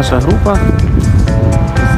наша група.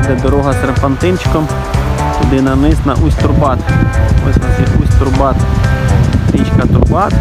Іде дорога серпантинчиком. Туди на низ на Усть-Турбат. Ось у нас є Усть-Турбат. Річка Турбат.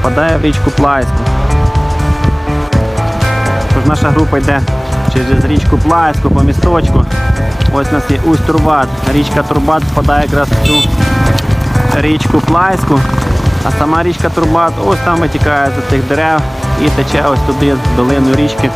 Впадає в річку Плайську. Тож наша група йде через річку Плайську по місточку. Ось у нас є Усть-Турбат. Річка Турбат впадає якраз в цю річку Плайську. А сама річка Турбат ось там витікає з цих дерев і тече ось туди в долину річки,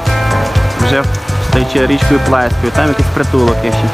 вже стаючи річкою Плайською. Там якийсь притулок є ще.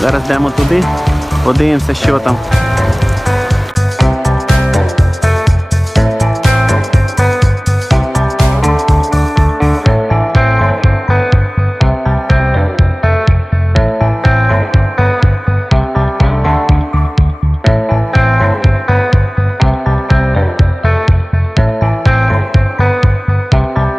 Зараз йдемо туди, подивимося, що там.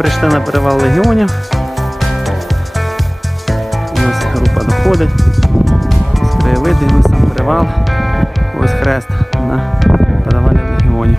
Прийшли на перевал легіонів. Ось група доходить. Ось краєвиди, ось сам перевал. Ось хрест на перевалі легіонів.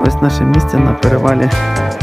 Ось наше місце на перевалі,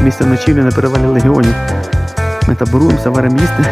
місце ночівлі на перевалі легіонів. Ми таборуємося, варимо їсти.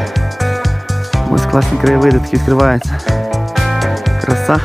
Ось класні краєвиди такі відкриваються. Краса.